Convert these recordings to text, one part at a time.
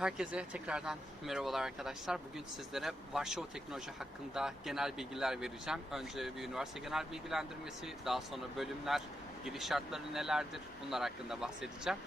Herkese tekrardan merhabalar arkadaşlar. Bugün sizlere Varşova Teknoloji hakkında genel bilgiler vereceğim. Önce bir üniversite genel bilgilendirmesi, daha sonra bölümler, giriş şartları nelerdir bunlar hakkında bahsedeceğim.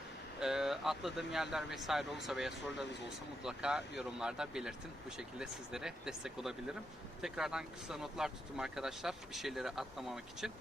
Ee, atladığım yerler vesaire olursa veya sorularınız olsa mutlaka yorumlarda belirtin. Bu şekilde sizlere destek olabilirim. Tekrardan kısa notlar tuttum arkadaşlar bir şeyleri atlamamak için.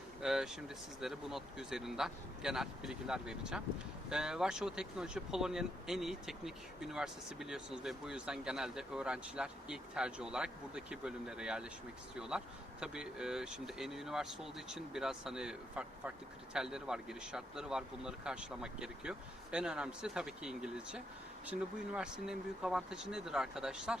Ee, Şimdi sizlere bu not üzerinden genel bilgiler vereceğim. Ee, Varşova Teknoloji Polonya'nın en iyi teknik üniversitesi biliyorsunuz ve bu yüzden genelde öğrenciler ilk tercih olarak buradaki bölümlere yerleşmek istiyorlar. Tabii e, şimdi en iyi üniversite olduğu için biraz hani farklı farklı kriterleri var, giriş şartları var. Bunları karşılamak gerekiyor. En önemlisi tabii ki İngilizce. Şimdi bu üniversitenin en büyük avantajı nedir arkadaşlar?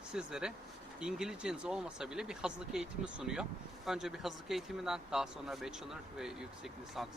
Sizlere İngilizceniz olmasa bile bir hazırlık eğitimi sunuyor. Önce bir hazırlık eğitiminden daha sonra bachelor ve yüksek lisans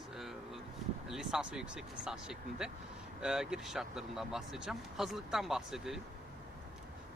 e, lisans ve yüksek lisans şeklinde e, giriş şartlarından bahsedeceğim. Hazırlıktan bahsedelim.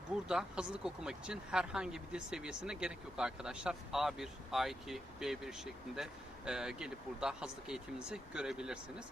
Burada hazırlık okumak için herhangi bir dil seviyesine gerek yok arkadaşlar. A1, A2, B1 şeklinde e, gelip burada hazırlık eğitiminizi görebilirsiniz.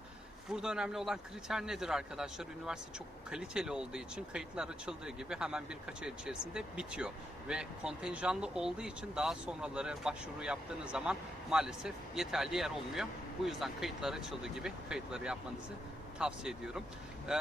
Burada önemli olan kriter nedir arkadaşlar? Üniversite çok kaliteli olduğu için kayıtlar açıldığı gibi hemen birkaç ay içerisinde bitiyor. Ve kontenjanlı olduğu için daha sonraları başvuru yaptığınız zaman maalesef yeterli yer olmuyor. Bu yüzden kayıtlar açıldığı gibi kayıtları yapmanızı tavsiye ediyorum. Ee,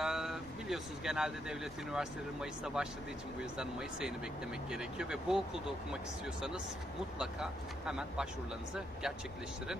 biliyorsunuz genelde devlet üniversiteleri Mayıs'ta başladığı için bu yüzden Mayıs ayını beklemek gerekiyor ve bu okulda okumak istiyorsanız mutlaka hemen başvurularınızı gerçekleştirin.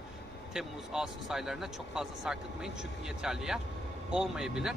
Temmuz, Ağustos aylarına çok fazla sarkıtmayın çünkü yeterli yer olmayabilir.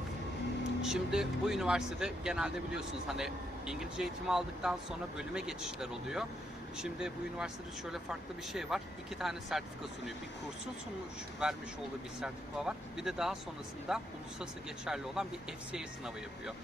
Şimdi bu üniversitede genelde biliyorsunuz hani İngilizce eğitimi aldıktan sonra bölüme geçişler oluyor. Şimdi bu üniversitede şöyle farklı bir şey var. İki tane sertifika sunuyor. Bir kursun sunmuş, vermiş olduğu bir sertifika var. Bir de daha sonrasında uluslararası geçerli olan bir FCA sınavı yapıyor.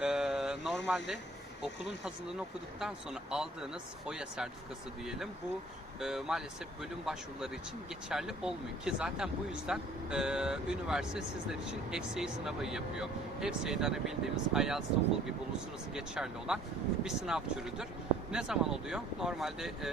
Ee, normalde okulun hazırlığını okuduktan sonra aldığınız OYA sertifikası diyelim. Bu e, maalesef bölüm başvuruları için geçerli olmuyor ki zaten bu yüzden e, üniversite sizler için FCA sınavı yapıyor. FCA'den de bildiğimiz IELTS, TOEFL gibi uluslararası geçerli olan bir sınav türüdür. Ne zaman oluyor? Normalde e,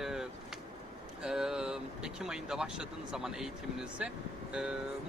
e, Ekim ayında başladığınız zaman eğitiminizi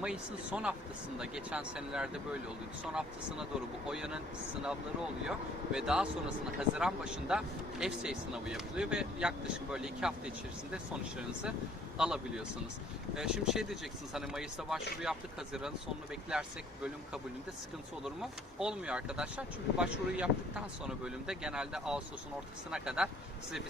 Mayıs'ın son haftasında geçen senelerde böyle oluyordu. Son haftasına doğru bu OYA'nın sınavları oluyor ve daha sonrasında Haziran başında FCA sınavı yapılıyor ve yaklaşık böyle iki hafta içerisinde sonuçlarınızı alabiliyorsunuz. E, şimdi şey diyeceksiniz hani Mayıs'ta başvuru yaptık Haziran'ın sonunu beklersek bölüm kabulünde sıkıntı olur mu? Olmuyor arkadaşlar çünkü başvuruyu yaptıktan sonra bölümde genelde Ağustos'un ortasına kadar size bir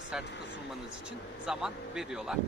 sertifika sunmanız için zaman veriyorlar.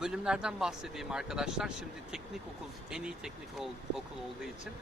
Bölümlerden bahsedeyim arkadaşlar. Şimdi teknik okul en iyi teknik okul olduğu için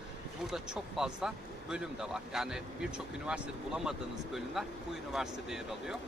burada çok fazla bölüm de var. Yani birçok üniversitede bulamadığınız bölümler bu üniversitede yer alıyor.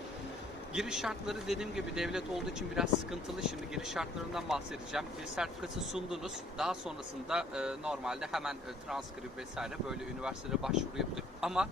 Giriş şartları dediğim gibi devlet olduğu için biraz sıkıntılı. Şimdi giriş şartlarından bahsedeceğim. Bir sertifikası sundunuz. Daha sonrasında e, normalde hemen e, transkript vesaire böyle üniversitede başvuru yaptık. Ama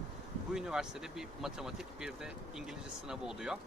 bu üniversitede bir matematik bir de İngilizce sınavı oluyor.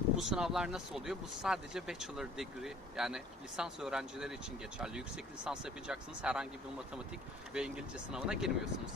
Bu sınavlar nasıl oluyor? Bu sadece bachelor degree yani lisans öğrencileri için geçerli. Yüksek lisans yapacaksınız. Herhangi bir matematik ve İngilizce sınavına girmiyorsunuz.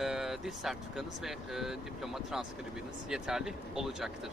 Ee, dil sertifikanız ve e, diploma transkribiniz yeterli olacaktır.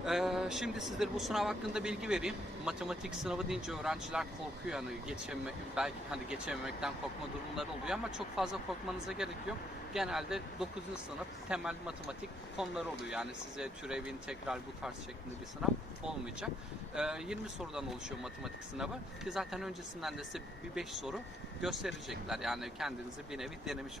Ee, şimdi sizlere bu sınav hakkında bilgi vereyim. Matematik sınavı deyince öğrenciler korkuyor yani geçeme, belki hani geçememekten korkma durumları oluyor ama çok fazla korkmanıza gerek yok. Genelde 9. sınıf temel matematik konuları oluyor. Yani size türev, integral bu tarz şeklinde bir sınav olmayacak. Ee, 20 sorudan oluşuyor matematik sınavı ki zaten öncesinden de size bir 5 soru gösterecekler. Yani kendinizi bir nevi denemiş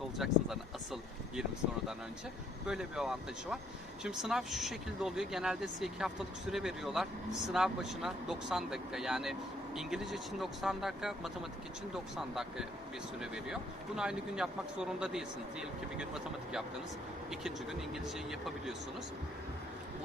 olacaksınız hani asıl 20 sorudan önce. Böyle bir avantajı var. Şimdi sınav şu şekilde oluyor. Genelde size 2 haftalık süre veriyorlar. Sınav başına 90 dakika yani İngilizce için 90 dakika, matematik için 90 dakika bir süre veriyor. Bunu aynı gün yapmak zorunda değilsiniz. Diyelim ki bir gün matematik yaptınız, ikinci gün İngilizceyi yapabiliyorsunuz.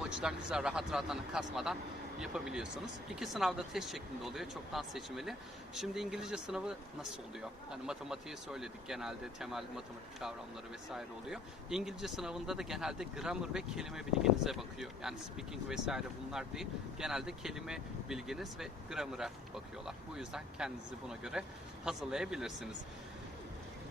Bu açıdan güzel, rahat rahat hani kasmadan yapabiliyorsunuz. İki sınavda test şeklinde oluyor, çoktan seçmeli. Şimdi İngilizce sınavı nasıl oluyor? Hani matematiği söyledik, genelde temel matematik kavramları vesaire oluyor. İngilizce sınavında da genelde grammar ve kelime bilginize bakıyor. Yani speaking vesaire bunlar değil. Genelde kelime bilginiz ve grammar'a bakıyorlar. Bu yüzden kendinizi buna göre hazırlayabilirsiniz.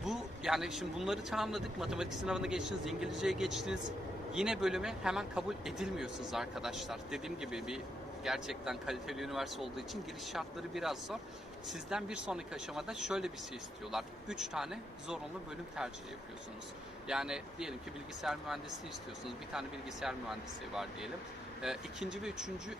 Bu yani şimdi bunları tamamladık. Matematik sınavına geçtiniz, İngilizceye geçtiniz. Yine bölüme hemen kabul edilmiyorsunuz arkadaşlar. Dediğim gibi bir gerçekten kaliteli üniversite olduğu için giriş şartları biraz zor. Sizden bir sonraki aşamada şöyle bir şey istiyorlar. 3 tane zorunlu bölüm tercihi yapıyorsunuz. Yani diyelim ki bilgisayar mühendisliği istiyorsunuz. Bir tane bilgisayar mühendisliği var diyelim. Ee, ikinci ve üçüncü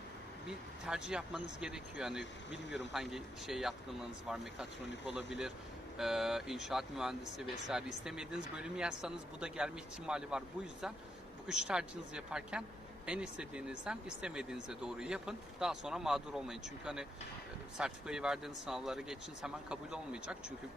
bir tercih yapmanız gerekiyor. Yani bilmiyorum hangi şey yatkınlığınız var. Mekatronik olabilir, e, inşaat mühendisi vesaire. İstemediğiniz bölümü yazsanız bu da gelme ihtimali var. Bu yüzden bu üç tercihinizi yaparken en istediğinizden istemediğinize doğru yapın. Daha sonra mağdur olmayın. Çünkü hani e, sertifikayı verdiğiniz sınavlara geçiniz hemen kabul olmayacak. Çünkü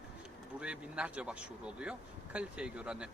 buraya binlerce başvuru oluyor. Kaliteye göre hani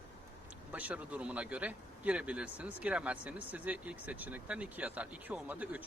başarı durumuna göre girebilirsiniz. Giremezseniz sizi ilk seçenekten 2 yatar. 2 olmadı 3.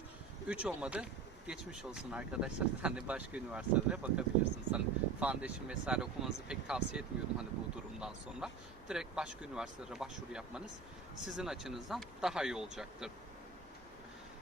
3 olmadı geçmiş olsun arkadaşlar. Hani başka üniversitelere bakabilirsiniz. Hani foundation vesaire okumanızı pek tavsiye etmiyorum hani bu durumdan sonra. Direkt başka üniversitelere başvuru yapmanız sizin açınızdan daha iyi olacaktır.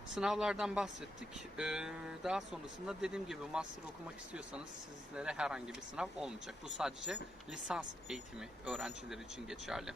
Sınavlardan bahsettik. Ee, daha sonrasında dediğim gibi master okumak istiyorsanız sizlere herhangi bir sınav olmayacak. Bu sadece lisans eğitimi öğrencileri için geçerli.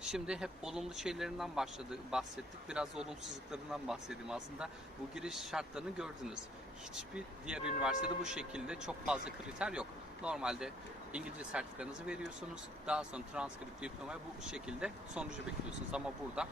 Şimdi hep olumlu şeylerinden başladı, bahsettik. Biraz da olumsuzluklarından bahsedeyim. Aslında bu giriş şartlarını gördünüz. Hiçbir diğer üniversitede bu şekilde çok fazla kriter yok. Normalde İngilizce sertifikanızı veriyorsunuz. Daha sonra transkript, diploma bu şekilde sonucu bekliyorsunuz. Ama burada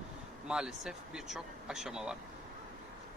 maalesef birçok aşama var.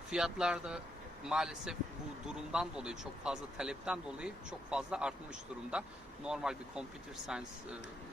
Fiyatlarda maalesef bu durumdan dolayı çok fazla talepten dolayı çok fazla artmış durumda. Normal bir computer science,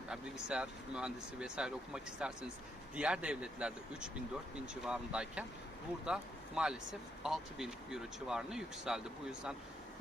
e, bilgisayar mühendisi vesaire okumak isterseniz diğer devletlerde 3000-4000 civarındayken burada maalesef 6000 euro civarına yükseldi. Bu yüzden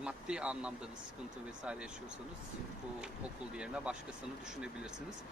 maddi anlamda da sıkıntı vesaire yaşıyorsanız bu okul yerine başkasını düşünebilirsiniz.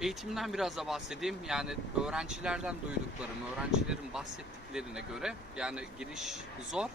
Eğitimden biraz da bahsedeyim. Yani öğrencilerden duyduklarım, öğrencilerin bahsettiklerine göre yani giriş zor,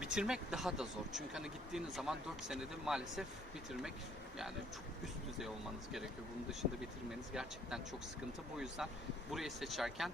bitirmek daha da zor. Çünkü hani gittiğiniz zaman 4 senede maalesef bitirmek yani çok üst düzey olmanız gerekiyor. Bunun dışında bitirmeniz gerçekten çok sıkıntı. Bu yüzden burayı seçerken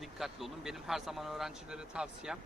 dikkatli olun. Benim her zaman öğrencilere tavsiyem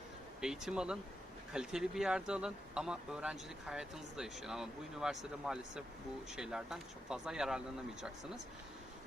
eğitim alın, kaliteli bir yerde alın ama öğrencilik hayatınızı da yaşayın. Ama bu üniversitede maalesef bu şeylerden çok fazla yararlanamayacaksınız.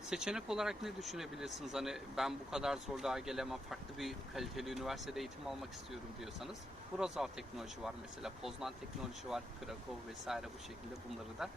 Seçenek olarak ne düşünebilirsiniz? Hani ben bu kadar zorluğa gelemem, farklı bir kaliteli üniversitede eğitim almak istiyorum diyorsanız. Wrocław Teknoloji var mesela, Poznan Teknoloji var, Krakow vesaire bu şekilde bunları da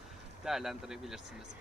değerlendirebilirsiniz.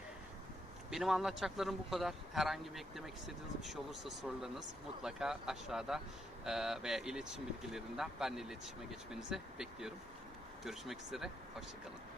Benim anlatacaklarım bu kadar. Herhangi bir eklemek istediğiniz bir şey olursa sorularınız mutlaka aşağıda veya iletişim bilgilerinden benimle iletişime geçmenizi bekliyorum. Görüşmek üzere, hoşçakalın.